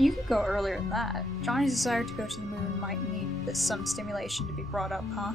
You could go earlier than that. Johnny's desire to go to the moon might need this some stimulation to be brought up, huh?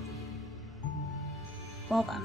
Well then.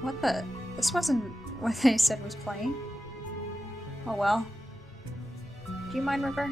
What the? This wasn't what they said was playing. Oh well. Do you mind, River?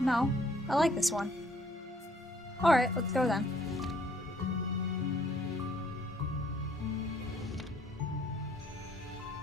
No. I like this one. Alright, let's go then.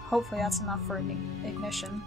Hopefully that's enough for an ignition.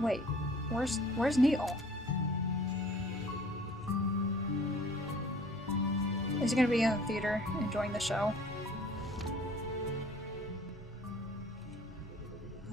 Wait, where's where's Neil? Is he gonna be in the theater enjoying the show?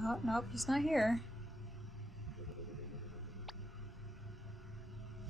Oh, nope, he's not here.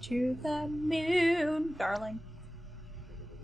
To the moon, darling.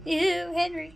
Ew, Henry.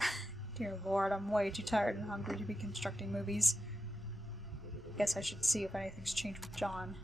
Dear lord, I'm way too tired and hungry to be constructing movies. Guess I should see if anything's changed with John.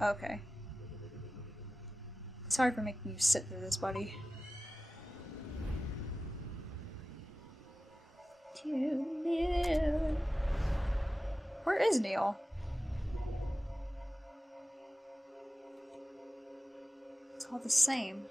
Okay. Sorry for making you sit through this, buddy. To moon. Where is Neil? All the same.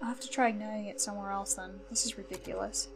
I'll have to try igniting it somewhere else then. This is ridiculous.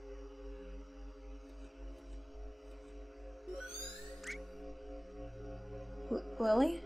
L Lily?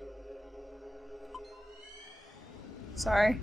Sorry.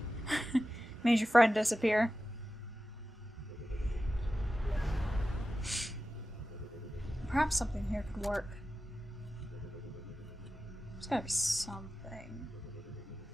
Made your friend disappear. Perhaps something here could work. There's gotta be something.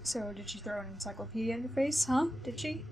So, did she throw an encyclopedia in your face, huh? Did she?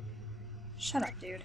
Shut up, dude.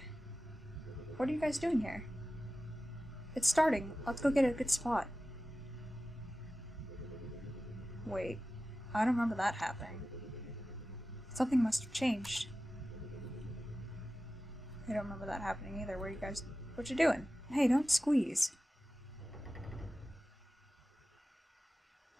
What are you guys doing here? It's starting. Let's go get a good spot. Wait. I don't remember that happening. Something must have changed. I don't remember that happening either. Where are you guys... What you doing? Hey, don't squeeze.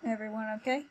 Everyone okay?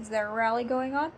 Is there a rally going on?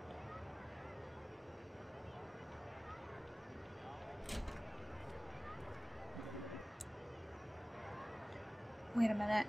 Wait a minute.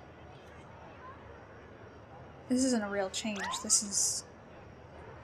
This isn't a real change. This is...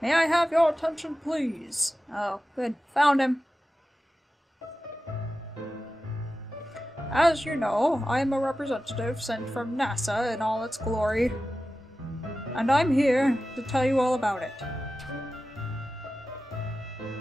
May I have your attention, please? Oh, good. Found him. As you know, I am a representative sent from NASA in all its glory. And I'm here to tell you all about it.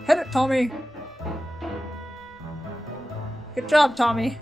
Hit it, Tommy! Good job, Tommy.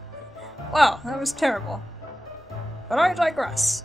Wow, that was terrible. But I digress.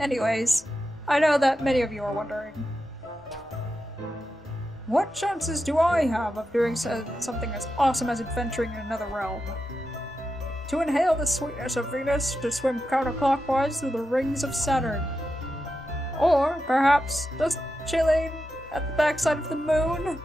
Anyways, I know that many of you are wondering, what chances do I have of doing so something as awesome as adventuring in another realm? To inhale the sweetness of Venus, to swim counterclockwise through the rings of Saturn. Or, perhaps, just chilling at the backside of the moon?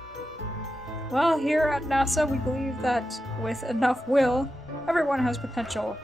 Well, here at NASA we believe that with enough will, everyone has potential.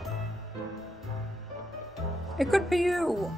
It could be you!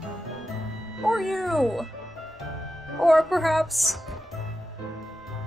Or you! Or perhaps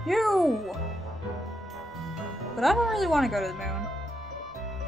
you! But I don't really want to go to the moon.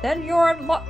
Then you're in luck.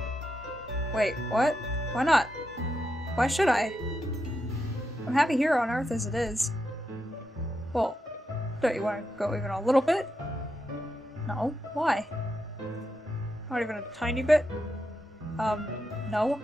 Wait, what? Why not? Why should I? I'm happy here on Earth as it is. Well, don't you want to go even a little bit? No. Why? Not even a tiny bit? Um, no.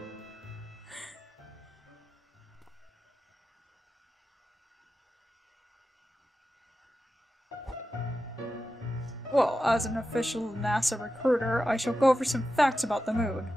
Well, as an official NASA recruiter, I shall go over some facts about the moon.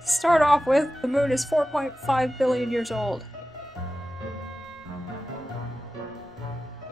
To start off with, the moon is 4.5 billion years old.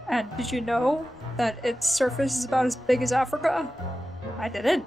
And did you know that its surface is about as big as Africa? I didn't.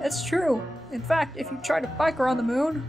It's true. In fact, if you try to bike around the moon,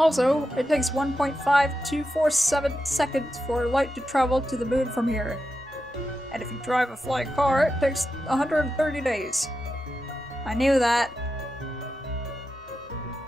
Also, it takes 1.5247 seconds for light to travel to the moon from here. And if you drive a flying car, it takes 130 days. I knew that.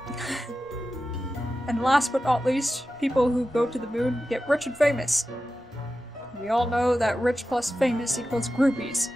and last but not least, people who go to the moon get rich and famous. We all know that rich plus famous equals groupies.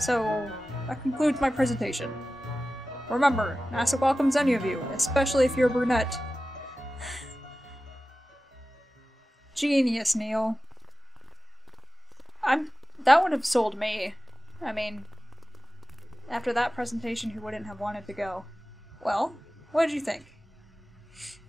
So, that concludes my presentation. Remember, NASA welcomes any of you, especially if you're a brunette. Genius, Neil. I'm- that would have sold me. I mean, after that presentation, who wouldn't have wanted to go? Well, what did you think?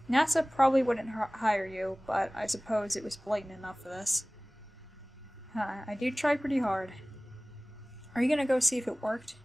NASA probably wouldn't hire you, but I suppose it was blatant enough for this. Uh, I do try pretty hard. Are you gonna go see if it worked?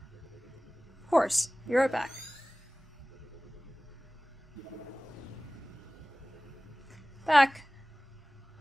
Of course. You're right back. Back.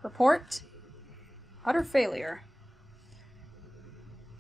Report. Utter failure.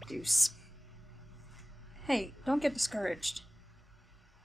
Deuce. Hey, don't get discouraged.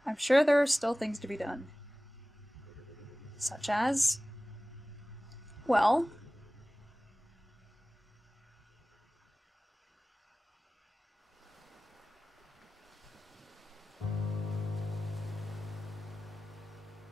I'm sure there are still things to be done. Such as? Well,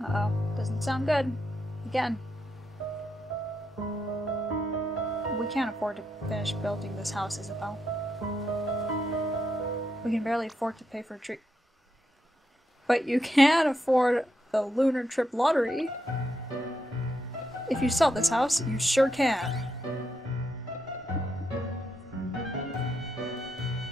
Uh oh, doesn't sound good. Again. Can't afford to finish building this house, Isabel. We can barely afford to pay for a tree. But you can afford the lunar trip lottery. If you sell this house, you sure can.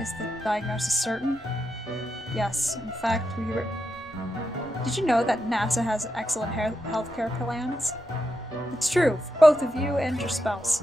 Is the diagnosis certain? Yes, in fact, we were did you know that NASA has excellent health care plans? It's true, for both of you and your spouse.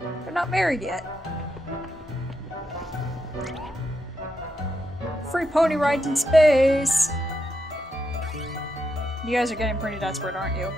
They're not married yet. Free pony rides in space! You guys are getting pretty desperate, aren't you?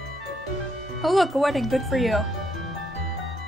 Oh look, a wedding, good for you.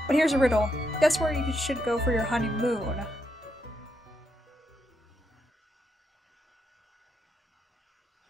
But here's a riddle. Guess where you should go for your honeymoon?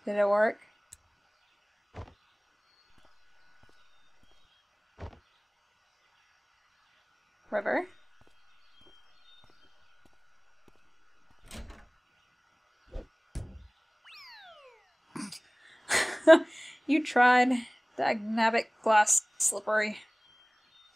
Did it work? River? you tried. Dagnabbit glass slippery.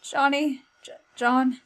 Johnny? J John?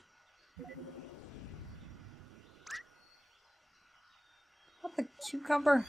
What the cucumber?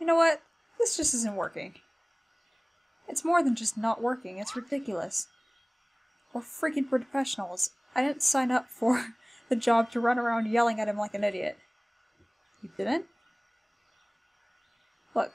You know what? This just isn't working. It's more than just not working, it's ridiculous. We're freaking professionals. I didn't sign up for the job to run around yelling at him like an idiot. You didn't? Look,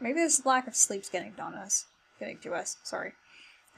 maybe this lack of sleep's getting on us. Getting to us, sorry.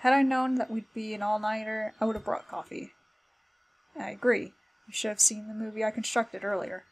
Had I known that we'd be an all-nighter, I would have brought coffee. I agree. You should have seen the movie I constructed earlier.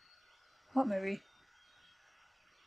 What movie?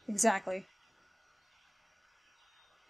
Exactly.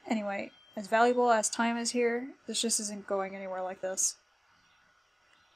Anyway, as valuable as time is here, this just isn't going anywhere like this.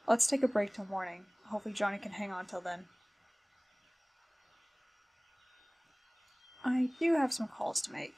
Let's take a break till morning. Hopefully Johnny can hang on till then. I do have some calls to make.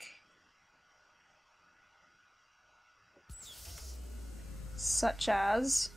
Such as...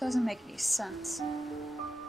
doesn't make any sense.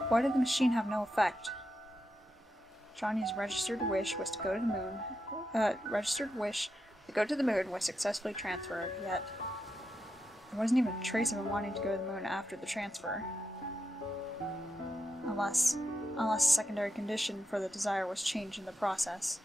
Why did the machine have no effect? Johnny's registered wish was to go to the moon. Uh, registered wish to go to the moon was successfully transferred, yet there wasn't even a trace of him wanting to go to the moon after the transfer. Unless, unless secondary condition for the desire was changed in the process.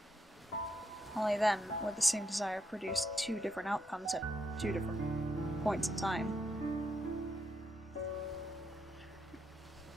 Only then would the same desire produce two different outcomes at two different points in time.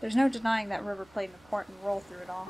There's no denying that River played an important role through it all.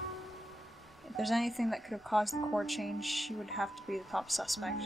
If there's anything that could have caused the core change, she would have to be the top suspect.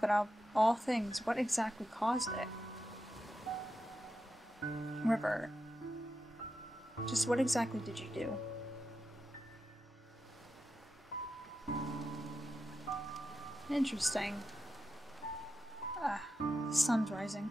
But of all things, what exactly caused it? River, just what exactly did you do? Interesting. Ah, the sun's rising.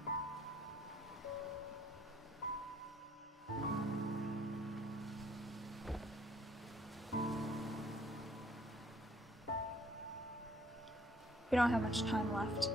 Don't have much time left.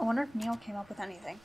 I wonder if Neil came up with anything.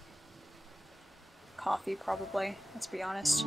Coffee, probably. Let's be honest.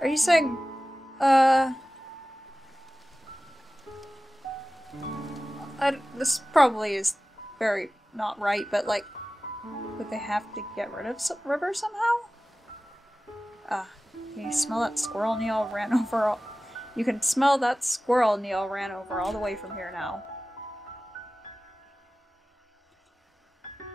Are you saying, uh... I, this probably is very not right, but like, would they have to get rid of some River somehow? Ah, uh, can you smell that squirrel Neil ran over all- You can smell that squirrel Neil ran over all the way from here now.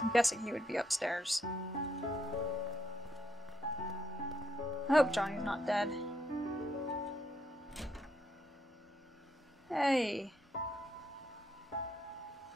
I'm guessing he would be upstairs. I hope Johnny's not dead. Hey.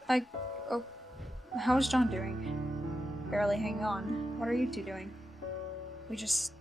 I... Oh. How's John doing? Barely hanging on. What are you two doing? We just...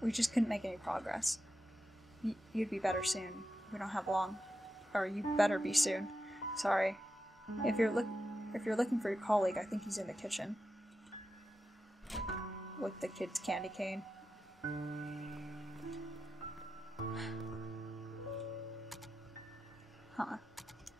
We just couldn't make any progress. You'd be better soon. We don't have long. Or you better be soon. Sorry. If you're look if you're looking for your colleague, I think he's in the kitchen. With the kid's candy cane. Huh.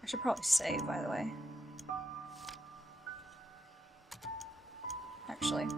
I should probably save, by the way. Actually.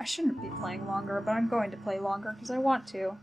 I shouldn't be playing longer, but I'm going to play longer because I want to.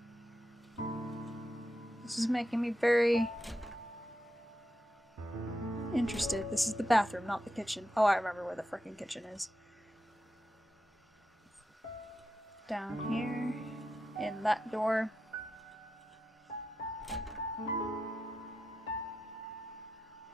This is making me very interested. This is the bathroom, not the kitchen. Oh, I remember where the freaking kitchen is. Down here, in that door.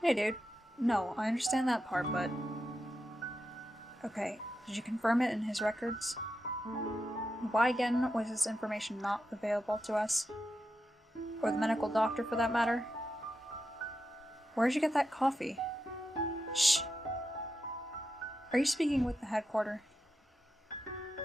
Hey, dude. No, I understand that part, but... Okay, did you confirm it in his records? Why again was this information not available to us? Or the medical doctor, for that matter? Where'd you get that coffee? Shh. Are you speaking with the headquarter?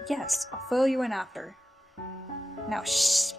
Yes, I'll fill you in after. Now, shh.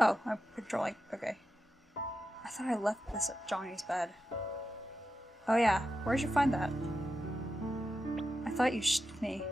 Oh, I'm controlling. Okay. I thought I left this at Johnny's bed. Oh yeah, where'd you find that? I thought you shed me.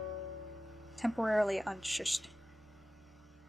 Temporarily unshushed.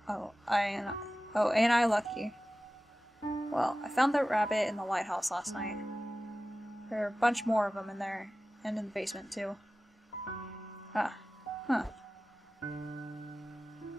Oh, I oh, ain't I lucky? Well, I found that rabbit in the lighthouse last night. There are a bunch more of them in there, and in the basement too. Ah, huh.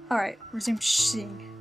Alright, resume shing.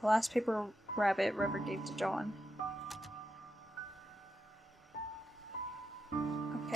The last paper rabbit River gave to John.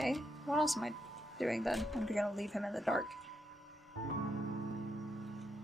Okay, what else am I doing then? I'm gonna leave him in the dark.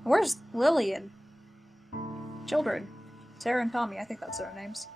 Where's Lillian? children? Sarah and Tommy, I think that's their names.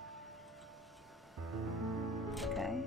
Okay,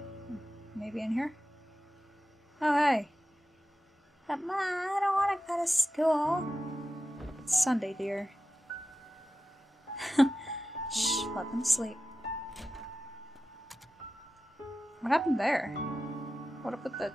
maybe in here? Oh, hey. But Ma, I don't want to go to school. It's Sunday, dear. Shh, let them sleep. What happened there? What up with the...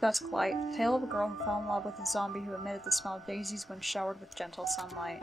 Dusk Light. Tale of a girl who fell in love with a zombie who emitted the smell of daisies when showered with gentle sunlight.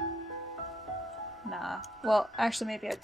Nah. Well, actually, maybe I...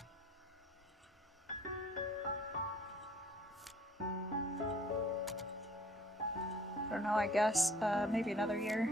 I don't know, I guess. Uh, maybe another year.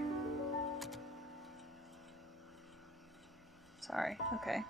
Sorry. Okay.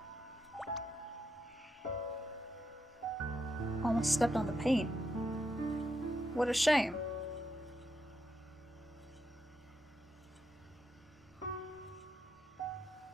Almost stepped on the paint. What a shame.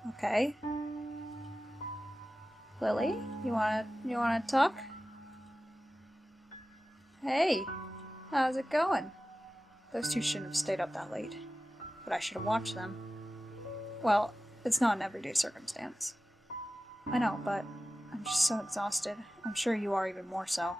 Okay. Lily, you wanna you wanna talk? Hey, how's it going? Those two shouldn't have stayed up that late, but I should have watched them. Well, it's not an everyday circumstance. I know, but I'm just so exhausted. I'm sure you are even more so.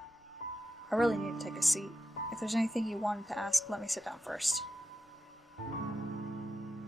I really need to take a seat. If there's anything you wanted to ask, let me sit down first.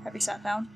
Have you sat down?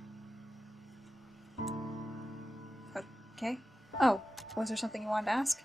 Okay. Oh, was there something you wanted to ask?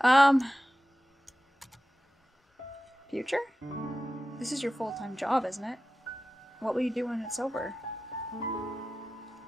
Um. Future? This is your full-time job, isn't it? What will you do when it's over?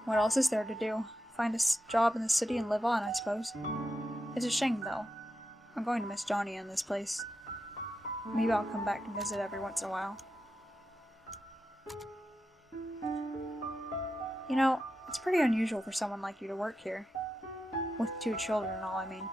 What else is there to do? Find a job in the city and live on, I suppose. It's a shame, though. I'm going to miss Johnny in this place. Maybe I'll come back and visit every once in a while. You know, it's pretty unusual for someone like you to work here. With two children and all, I mean.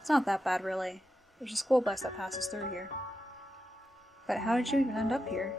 It's not that bad, really. There's a school bus that passes through here. But how did you even end up here?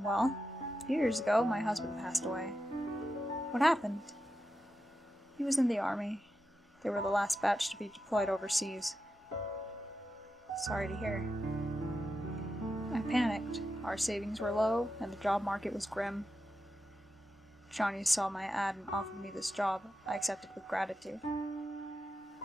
Well, a few years ago, my husband passed away. What happened? He was in the army. They were the last batch to be deployed overseas. Sorry to hear. I panicked. Our savings were low, and the job market was grim. Johnny saw my ad and offered me this job. I accepted with gratitude.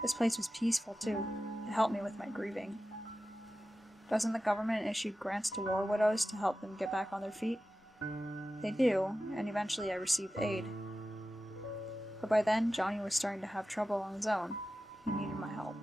This place was peaceful, too. It helped me with my grieving. Doesn't the government issue grants to war widows to help them get back on their feet? They do, and eventually I received aid. But by then, Johnny was starting to have trouble on his own. He needed my help.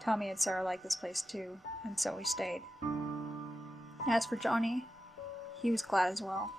Tommy and Sarah liked this place too, and so we stayed. As for Johnny, he was glad as well.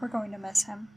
We're going to miss him.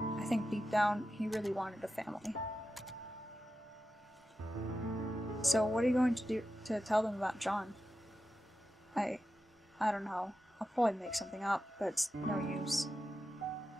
I think deep down, he really wanted a family. So what are you going to do to tell them about John? I... I don't know. I'll probably make something up, but it's no use.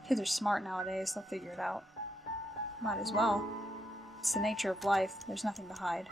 Kids are smart nowadays, they'll figure it out. Might as well. It's the nature of life, there's nothing to hide.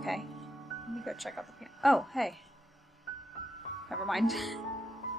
Okay. Let me go check out the piano. Oh, hey. Never mind.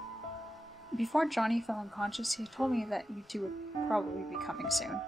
Before Johnny fell unconscious, he told me that you two would probably be coming soon.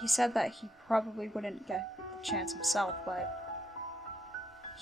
He said that he probably wouldn't get the chance himself, but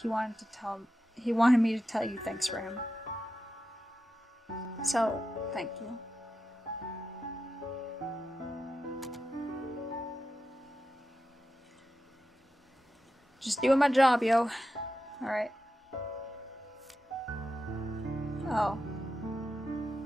he wanted to tell he wanted me to tell you thanks for him. So, thank you. Just doing my job, yo. Alright. Oh.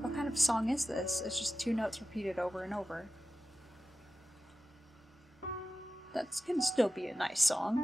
What kind of song is this? It's just two notes repeated over and over that can still be a nice song.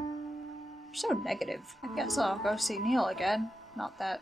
You're so negative. I guess I'll go see Neil again. Not that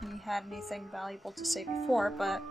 he had anything valuable to say before, but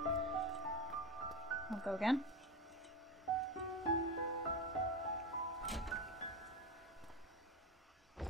I'll go again.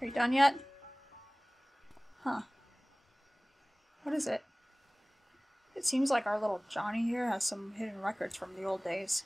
Are you done yet? Huh. What is it? It seems like our little Johnny here has some hidden records from the old days.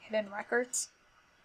Hidden records?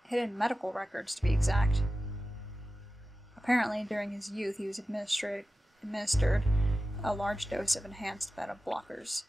Hidden medical records to be exact. Apparently, during his youth, he was administered a large dose of enhanced beta blockers.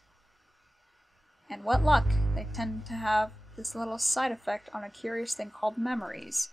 And what luck! They tend to have this little side effect on a curious thing called memories.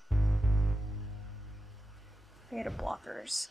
Beta blockers.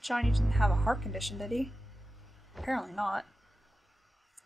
Johnny didn't have a heart condition, did he? Apparently not.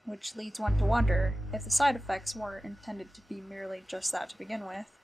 Which leads one to wonder if the side effects were intended to be merely just that to begin with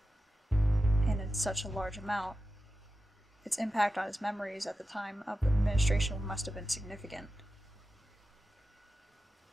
such a large amount, its impact on his memories at the time of administration must have been significant.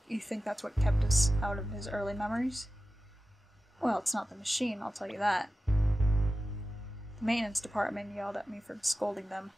You think that's what kept us out of his early memories? Well, it's not the machine, I'll tell you that. The maintenance department yelled at me for scolding them.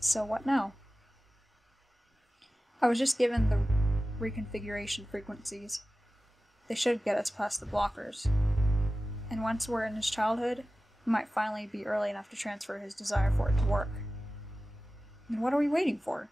So what now? I was just given the reconfiguration frequencies. They should get us past the blockers and once we're in his childhood, it might finally be early enough to transfer his desire for it to work. And what are we waiting for?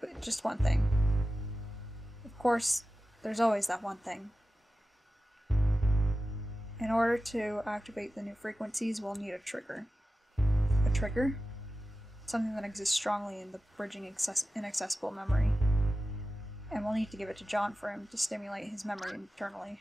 But just one thing. Of course, there's always that one thing. In order to activate the new frequencies, we'll need a trigger. A trigger? Something that exists strongly in the bridging inaccessible memory. And we'll need to give it to John for him to stimulate his memory internally.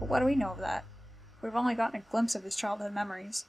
But what do we know of that? We've only gotten a glimpse of his childhood memories.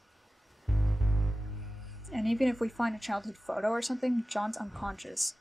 And even if we find a childhood photo or something, John's unconscious.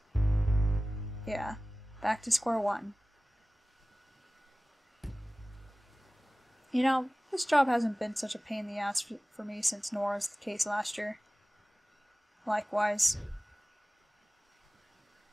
Yeah, back to square one. You know, this job hasn't been such a pain in the ass for me since Nora's case last year. Likewise.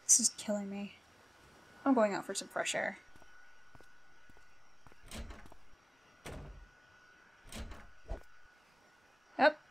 This is killing me. I'm going out for some fresh air.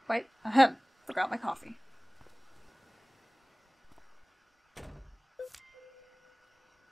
Wait, ahem, forgot my coffee.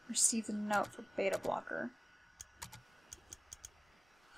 Received a note for beta blocker.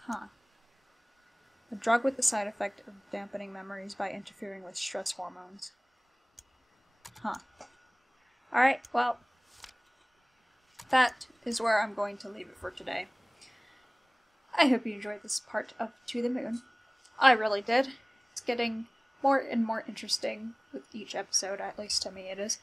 Huh. A drug with the side effect of dampening memories by interfering with stress hormones. Huh. Alright, well, that is where I'm going to leave it for today. I hope you enjoyed this part of To the Moon. I really did. Getting more and more interesting with each episode, at least to me it is.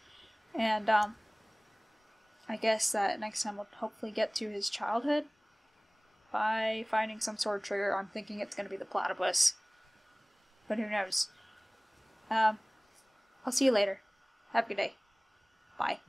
And, um, I guess that next time we'll hopefully get to his childhood by finding some sort of trigger. I'm thinking it's going to be the platypus. But who knows? Um, I'll see you later. Have a good day. Bye.